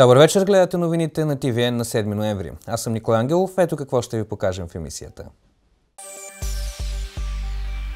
Добър вечер, гледате новините на ТВН на 7 ноември. Аз съм Николай Ангелов, ето какво ще ви покажем в емисията.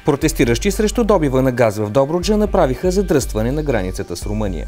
Протестиращи срещу добива на газ в Добруджа направиха задръстване на границата с Румъния.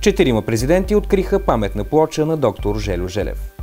Четирима президенти откриха паметна плоча на доктор Желю Желев.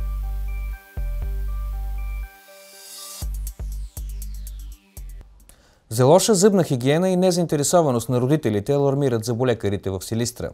За лоша зъбна хигиена и незаинтересованост на родителите алармират заболекарите в Силистра.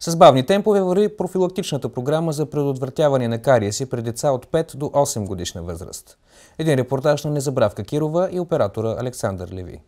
С бавни темпове върви профилактичната програма за предотвратяване на кариеси при деца от 5 до 8 годишна възраст. Един репортаж на Незабравка Кирова и оператора Александър Леви.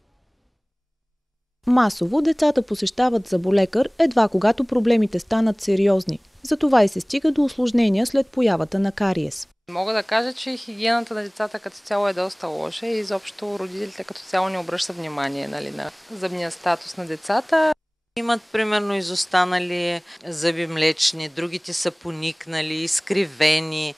Масово децата посещават заболекар едва когато проблемите станат сериозни. Затова и се стига до осложнения след появата на кариес. Мога да кажа, че хигиената на децата като цяло е доста лоша и изобщо родителите като цяло не обръщат внимание нали, на зъбния статус на децата. Имат примерно изостанали зъби млечни, другите са поникнали, изкривени,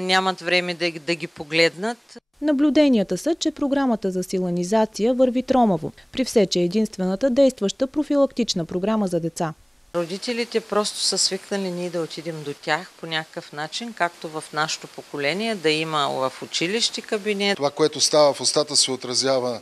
нямат време да, да ги погледнат. Наблюденията са, че програмата за силанизация върви тромаво, при все, че е единствената действаща профилактична програма за деца. Родителите просто са свикнали ние да отидем до тях по някакъв начин, както в нашето поколение, да има в училище кабинет. Това, което става в устата, се отразява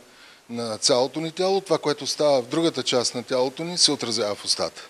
на цялото ни тяло, това, което става в другата част на тялото ни, се отразява в устата.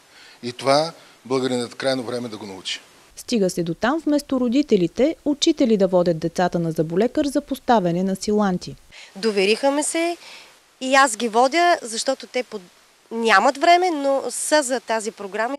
И това българинът крайно време да го научи. Стига се до там вместо родителите, учители да водят децата на заболекар за поставяне на силанти. Довериха ме се и аз ги водя, защото те под нямат време, но са за тази програма.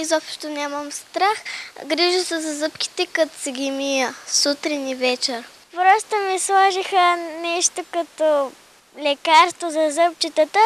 Изобщо нямам страх. Грижа се за зъбките, като се ги мия сутрин и вечер. Просто ми сложиха нещо като лекарство за зъбчетата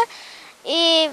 и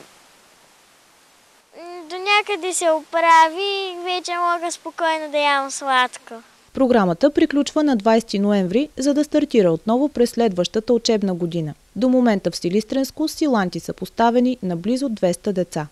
до някъде се оправи и вече мога спокойно да ям сладко. Програмата приключва на 20 ноември, за да стартира отново през следващата учебна година. До момента в Силистренско силанти са поставени на близо 200 деца.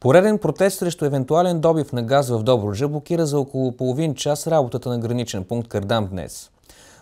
Пореден протест срещу евентуален добив на газ в Добруджа блокира за около половин час работата на граничен пункт Кардам днес.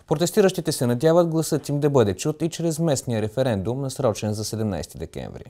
Протестиращите се надяват гласът им да бъде чут и чрез местния референдум, насрочен за 17 декември.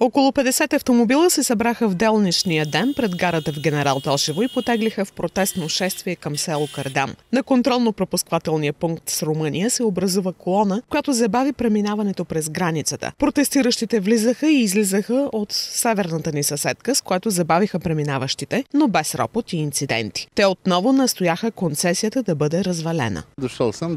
Около 50 автомобила се събраха в делнишния ден пред гарата в Генерал Тошево и потеглиха в протестно шествие към село Кардам. На контролно-пропусквателния пункт с Румъния се образува колона, която забави преминаването през границата. Протестиращите влизаха и излизаха от северната ни съседка, с което забавиха преминаващите, но без ропот и инциденти. Те отново настояха концесията да бъде развалена. Дошъл съм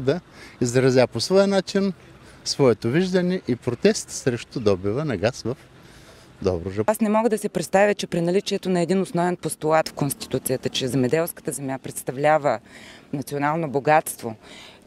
да изразя по своя начин своето виждане и протест срещу добива на газ в Добро. Аз не мога да се представя, че при наличието на един основен постулат в Конституцията, че земеделската земя представлява национално богатство,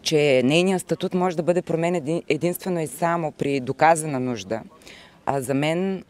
че нейният статут може да бъде променен единствено и само при доказана нужда. А за мен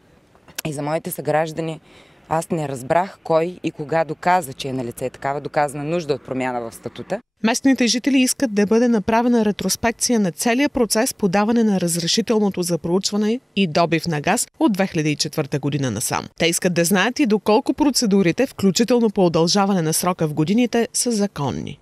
и за моите съграждани аз не разбрах кой и кога доказа, че е на лице такава доказана нужда от промяна в статута. Местните жители искат да бъде направена ретроспекция на целия процес по даване на разрешителното за проучване и добив на газ от 2004 година насам. Те искат да знаят и доколко процедурите, включително по удължаване на срока в годините, са законни.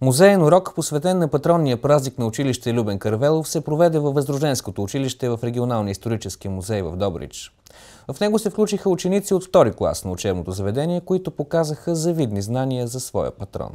Музеен урок, посветен на патронния празник на училище Любен Карвелов, се проведе във Въздроженското училище в регионалния исторически музей в Добрич. В него се включиха ученици от втори клас на учебното заведение, които показаха завидни знания за своя патрон.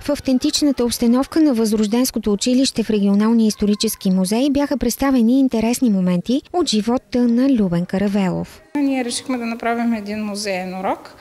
В автентичната обстановка на Възрожденското училище в регионалния исторически музей бяха представени интересни моменти от живота на Любен Каравелов. Ние решихме да направим един музеен урок,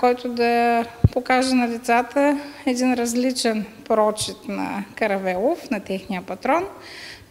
който да покаже на децата един различен прочит на Каравелов, на техния патрон,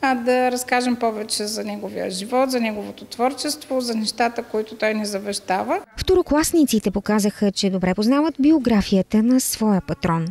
а да разкажем повече за неговия живот, за неговото творчество, за нещата, които той ни завещава. Второкласниците показаха, че добре познават биографията на своя патрон.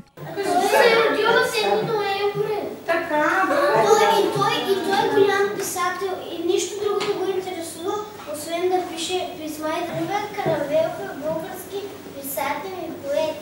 освен да пише писма и Любен Каравелов български писател и поет.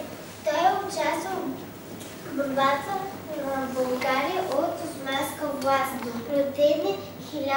Той е участвал в борбата на България от османска власт. Роден е 1834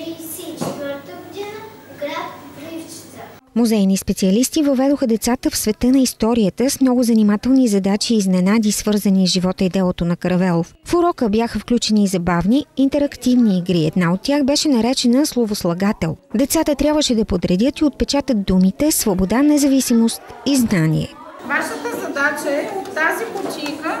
година в град Кривчица. Музейни специалисти въведоха децата в света на историята с много занимателни задачи и изненади, свързани с живота и делото на Каравелов. В урока бяха включени и забавни, интерактивни игри. Една от тях беше наречена словослагател. Децата трябваше да подредят и отпечатат думите свобода, независимост и знание. Вашата задача е от тази кутийка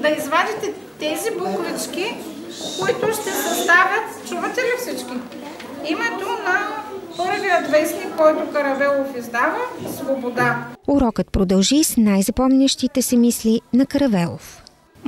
да извадите тези буквички, които ще съставят, чувате ли всички? Името на първият вестник, който Каравелов издава – Свобода. Урокът продължи с най-запомнящите се мисли на Каравелов.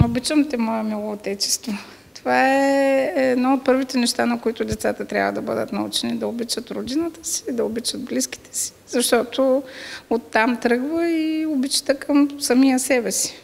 Обичам те, мое мило отечество. Това е едно от първите неща, на които децата трябва да бъдат научени. Да обичат родината си, да обичат близките си. Защото оттам тръгва и обичата към самия себе си.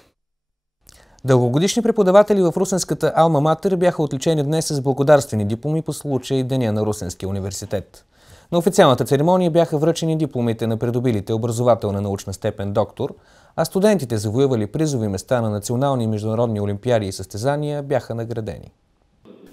Дългогодишни преподаватели в Русенската Алма Матер бяха отличени днес с благодарствени дипломи по случай Деня на Русенския университет. На официалната церемония бяха връчени дипломите на придобилите образователна научна степен доктор, а студентите, завоювали призови места на национални и международни олимпиади и състезания, бяха наградени.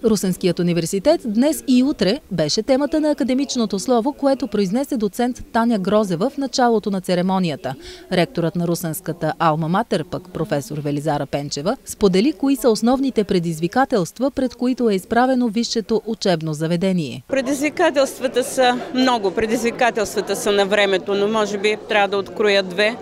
Русенският университет днес и утре беше темата на академичното слово, което произнесе доцент Таня Грозева в началото на церемонията. Ректорът на Русенската Алма Матер, пък професор Велизара Пенчева, сподели кои са основните предизвикателства, пред които е изправено висшето учебно заведение. Предизвикателствата са много. Предизвикателствата са на времето, но може би трябва да откроя две.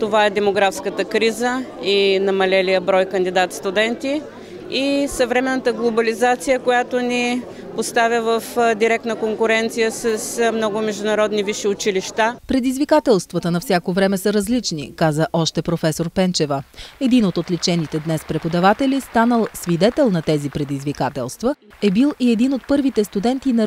Това е демографската криза и намалелия брой кандидат студенти – и съвременната глобализация, която ни поставя в директна конкуренция с много международни висши училища. Предизвикателствата на всяко време са различни, каза още професор Пенчева. Един от отличените днес преподаватели, станал свидетел на тези предизвикателства, е бил и един от първите студенти на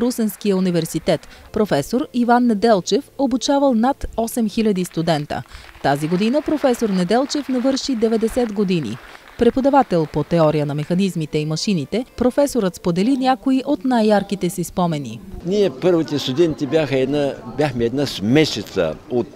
Русенския университет, професор Иван Неделчев, обучавал над 8000 студента. Тази година професор Неделчев навърши 90 години. Преподавател по теория на механизмите и машините, професорът сподели някои от най-ярките си спомени. Ние първите студенти бяха една, бяхме една смесица от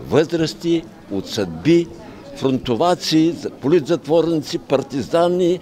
възрасти, от съдби, фронтоваци, политзатворници, партизани,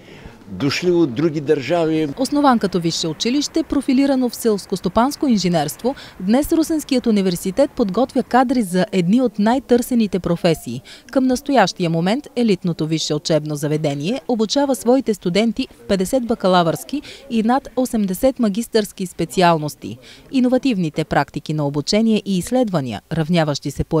дошли от други държави. Основан като висше училище, профилирано в селско-стопанско инженерство, днес Русенският университет подготвя кадри за едни от най-търсените професии. Към настоящия момент елитното висше учебно заведение обучава своите студенти в 50 бакалавърски и над 80 магистърски специалности. Иновативните практики на обучение и изследвания, равняващи се по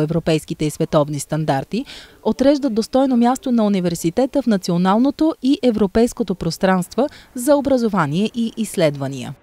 европейските и световни стандарти, отреждат достойно място на университета в националното и европейското пространства за образование и изследвания.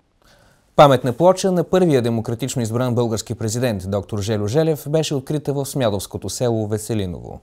Паметна плоча на първия демократично избран български президент, доктор Желю Желев, беше открита в Смядовското село Веселиново.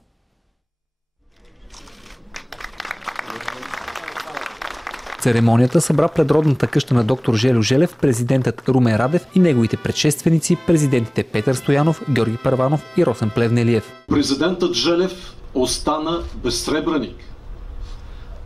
Церемонията събра пред родната къща на доктор Желю Желев, президентът Румен Радев и неговите предшественици, президентите Петър Стоянов, Георги Първанов и Росен Плевнелиев. Президентът Желев остана безсребреник,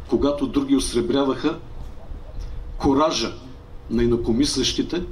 когато други осребряваха коража на инакомислещите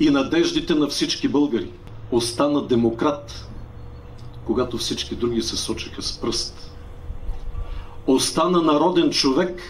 и надеждите на всички българи. Остана демократ, когато всички други се сочеха с пръст. Остана народен човек,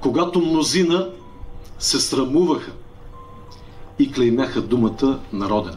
когато мнозина се срамуваха и клеймяха думата народен.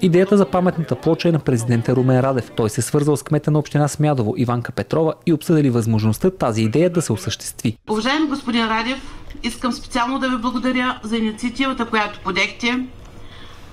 Идеята за паметната плоча е на президента Румен Радев. Той се свързал с кмета на община Смядово Иванка Петрова и обсъдили възможността тази идея да се осъществи. Уважаеми господин Радев, искам специално да ви благодаря за инициативата, която подехте.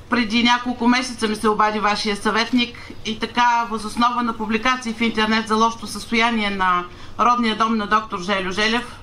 Преди няколко месеца ми се обади вашия съветник и така възоснова на публикации в интернет за лошото състояние на родния дом на доктор Желю Желев,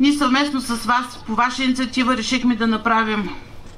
ние съвместно с вас, по ваша инициатива, решихме да направим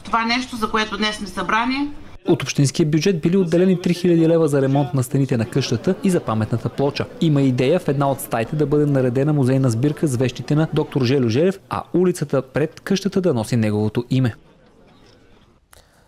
това нещо, за което днес сме събрани. От общинския бюджет били отделени 3000 лева за ремонт на стените на къщата и за паметната плоча. Има идея в една от стаите да бъде наредена музейна сбирка с вещите на доктор Желю Желев, а улицата пред къщата да носи неговото име.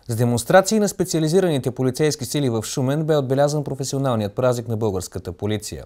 С демонстрации на специализираните полицейски сили в Шумен бе отбелязан професионалният празник на българската полиция.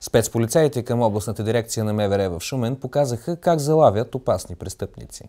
Спецполицаите към областната дирекция на МВР в Шумен показаха как залавят опасни престъпници.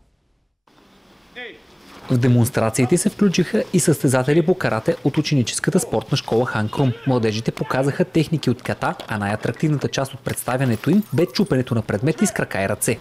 В демонстрациите се включиха и състезатели по карате от ученическата спортна школа Хан Крум. Младежите показаха техники от ката, а най-атрактивната част от представянето им бе чупенето на предмети с крака и ръце.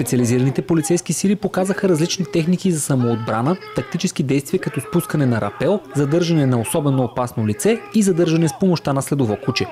Специализираните полицейски сили показаха различни техники за самоотбрана, тактически действия като спускане на рапел, задържане на особено опасно лице и задържане с помощта на следово куче.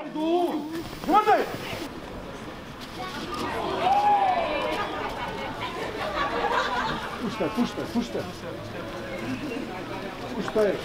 Пуштай.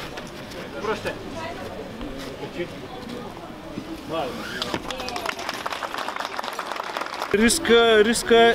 Риска, риска е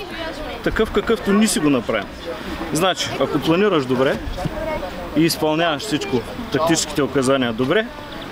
такъв какъвто ни си го направим. Значи, ако планираш добре и изпълняваш всичко, тактическите указания добре,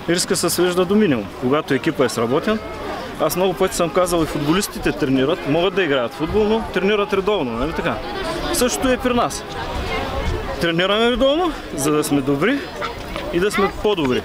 риска се свежда до минимум. Когато екипа е сработен, аз много пъти съм казал и футболистите тренират, могат да играят футбол, но тренират редовно, нали така? Същото е при нас. Тренираме редовно, за да сме добри и да сме по-добри.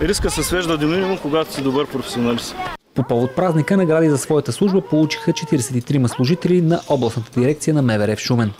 Риска се свежда до минимум, когато си добър професионалист. По повод празника награди за своята служба получиха 43 служители на областната дирекция на МВР в Шумен.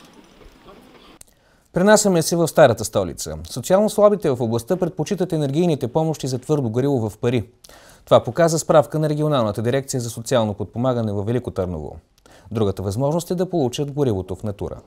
Пренасяме се в старата столица. Социално слабите в областта предпочитат енергийните помощи за твърдо горило в пари. Това показа справка на регионалната дирекция за социално подпомагане в Велико Търново. Другата възможност е да получат горивото в натура.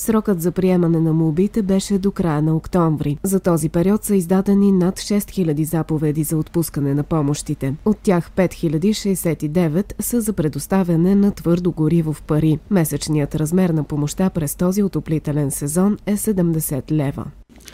Срокът за приемане на молбите беше до края на октомври. За този период са издадени над 6000 заповеди за отпускане на помощите. От тях 5069 са за предоставяне на твърдо гориво в пари. Месечният размер на помощта през този отоплителен сезон е 70 лева.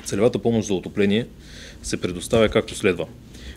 Целевата помощ за отопление се предоставя както следва.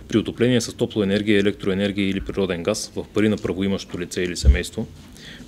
При отопление с топлоенергия, електроенергия или природен газ в пари на правоимащо лице или семейство –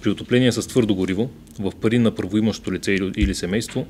при отопление с твърдо гориво в пари на правоимащо лице или, семейство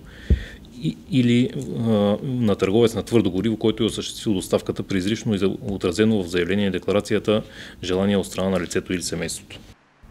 и, или а, на търговец на твърдо гориво, който е осъществил доставката при изрично отразено в заявление и декларацията желание от страна на лицето или семейството.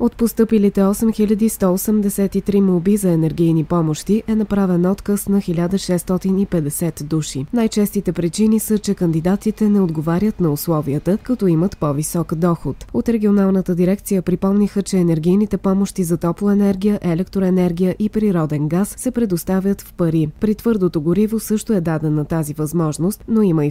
От поступилите 8183 молби за енергийни помощи е направен отказ на 1650 души. Най-честите причини са, че кандидатите не отговарят на условията, като имат по-висок доход. От регионалната дирекция припомниха, че енергийните помощи за топлоенергия, електроенергия и природен газ се предоставят в пари. При твърдото гориво също е дадена тази възможност, но има и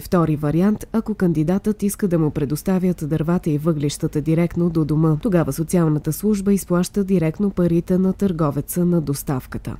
втори вариант, ако кандидатът иска да му предоставят дървата и въглищата директно до дома. Тогава социалната служба изплаща директно парите на търговеца на доставката.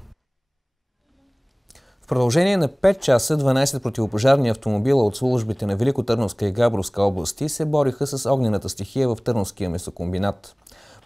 В продължение на 5 часа 12 противопожарни автомобила от службите на Великотърновска и Габровска области се бориха с огнената стихия в Търновския месокомбинат.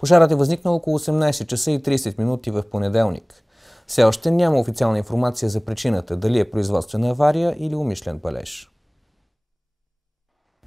Пожарът е възникнал около 18 часа и 30 минути в понеделник. Все още няма официална информация за причината, дали е производствена авария или умишлен палеж.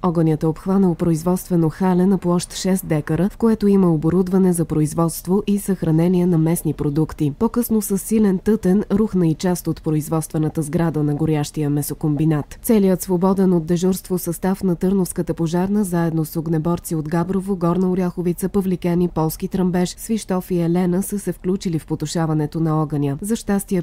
Огънят е обхванал производствено хале на площ 6 декара, в което има оборудване за производство и съхранение на местни продукти. По-късно с силен тътен рухна и част от производствената сграда на горящия месокомбинат. Целият свободен от дежурство състав на Търновската пожарна, заедно с огнеборци от Габрово, Горна Оряховица, Павликени, Полски Тръмбеж, Свищов и Елена са се включили в потушаването на огъня. За щастие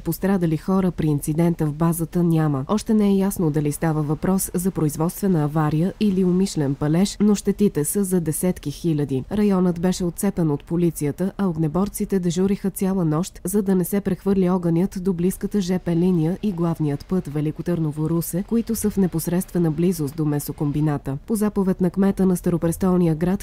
пострадали хора при инцидента в базата няма. Още не е ясно дали става въпрос за производствена авария или умишлен палеж, но щетите са за десетки хиляди. Районът беше отцепен от полицията, а огнеборците дежуриха цяла нощ, за да не се прехвърли огънят до близката ЖП линия и главният път Велико Търново-Русе, които са в непосредствена близост до месокомбината. По заповед на кмета на Старопрестолния град,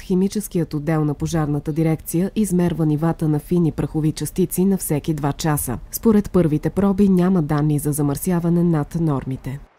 химическият отдел на пожарната дирекция измерва нивата на фини прахови частици на всеки 2 часа. Според първите проби няма данни за замърсяване над нормите.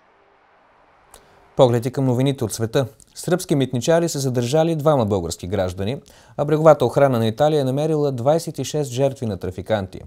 Погледи към новините от света. Сръбски митничари са задържали двама български граждани, а бреговата охрана на Италия е намерила 26 жертви на трафиканти.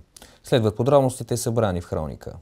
Следват подробностите събрани в хроника.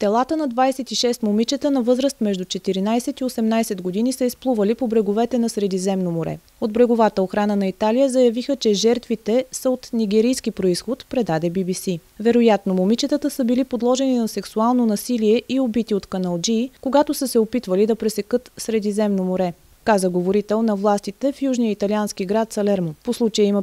Телата на 26 момичета на възраст между 14 и 18 години са изплували по бреговете на Средиземно море. От бреговата охрана на Италия заявиха, че жертвите са от нигерийски происход, предаде BBC. Вероятно, момичетата са били подложени на сексуално насилие и убити от каналджии, когато са се опитвали да пресекат Средиземно море каза говорител на властите в южния италиански град Салермо. По случая има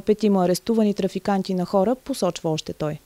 петима арестувани трафиканти на хора, посочва още той.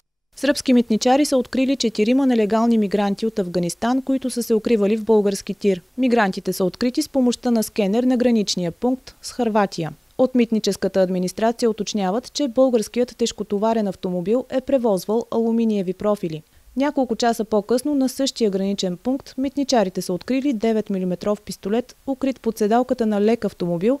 Сръбски митничари са открили четирима нелегални мигранти от Афганистан, които са се укривали в български тир. Мигрантите са открити с помощта на скенер на граничния пункт с Харватия. От митническата администрация уточняват, че българският тежкотоварен автомобил е превозвал алуминиеви профили. Няколко часа по-късно на същия граничен пункт митничарите са открили 9 мм пистолет, укрит под седалката на лек автомобил,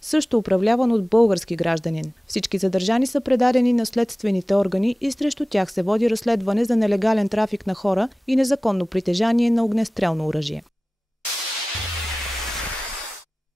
също управляван от български гражданин. Всички задържани са предадени на следствените органи и срещу тях се води разследване за нелегален трафик на хора и незаконно притежание на огнестрелно оръжие.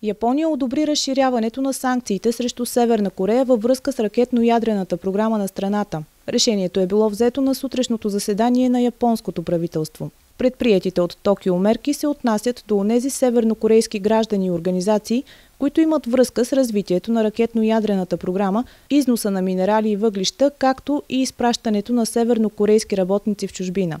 Япония одобри разширяването на санкциите срещу Северна Корея във връзка с ракетно-ядрената програма на страната. Решението е било взето на сутрешното заседание на японското правителство. Предприятите от Токио мерки се отнасят до онези севернокорейски граждани и организации, които имат връзка с развитието на ракетно-ядрената програма, износа на минерали и въглища, както и изпращането на севернокорейски работници в чужбина.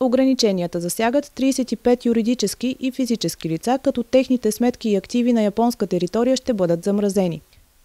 Ограниченията засягат 35 юридически и физически лица, като техните сметки и активи на японска територия ще бъдат замразени.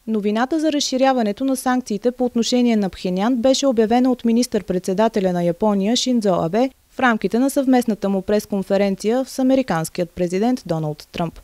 Новината за разширяването на санкциите по отношение на Пхенян беше обявена от министър-председателя на Япония Шинзо Абе в рамките на съвместната му пресконференция с американският президент Доналд Тръмп.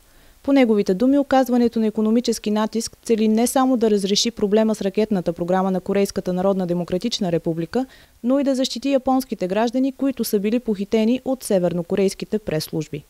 По неговите думи, оказването на економически натиск цели не само да разреши проблема с ракетната програма на Корейската народна демократична република, но и да защити японските граждани, които са били похитени от севернокорейските прес-служби.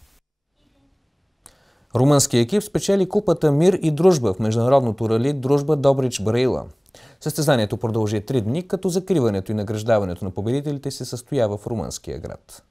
Румънски екип спечели купата Мир и дружба в международното рали Дружба Добрич Браила. Състезанието продължи три дни, като закриването и награждаването на победителите се състоява в румънския град.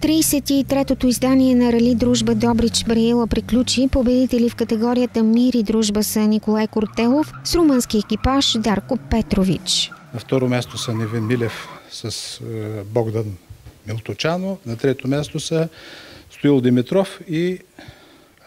33-тото издание на Рали Дружба Добрич Браила приключи. Победители в категорията Мир и Дружба са Николай Кортелов с румънски екипаж Дарко Петрович. На второ място са Невин Милев с е, Богдан Милточано. На трето място са Стоил Димитров и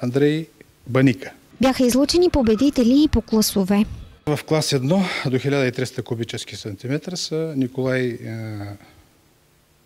Андрей Баника. Бяха излучени победители и по класове. В клас 1 до 1300 кубически сантиметра са Николай е,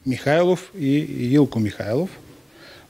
Михайлов и Илко Михайлов.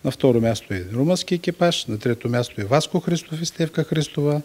На второ място е румънски екипаж, на трето място е Васко Христов и Стевка Христова.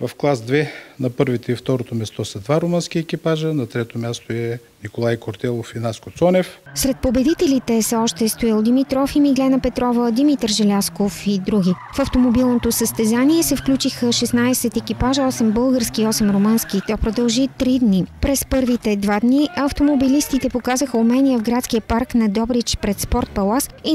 В клас 2 на първите и второто место са два румънски екипажа, на трето място е Николай Кортелов и Наско Цонев. Сред победителите са още Стоил Димитров и Миглена Петрова, Димитър Желясков и други. В автомобилното състезание се включиха 16 екипажа, 8 български и 8 румънски. То продължи 3 дни. През първите два дни автомобилистите показаха умения в градския парк на Добрич пред Спорт Палас и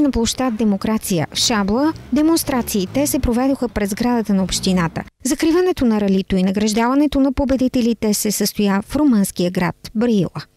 на площад Демокрация. В Шабла демонстрациите се проведоха през сградата на общината. Закриването на ралито и награждаването на победителите се състоя в румънския град Браила.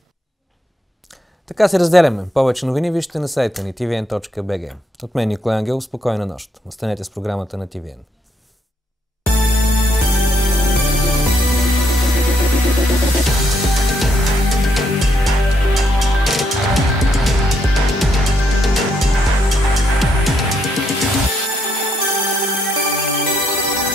Така се разделяме. Повече новини вижте на сайта ни tvn.bg. От мен Николай Ангел, спокойна нощ. Останете с програмата на TVN.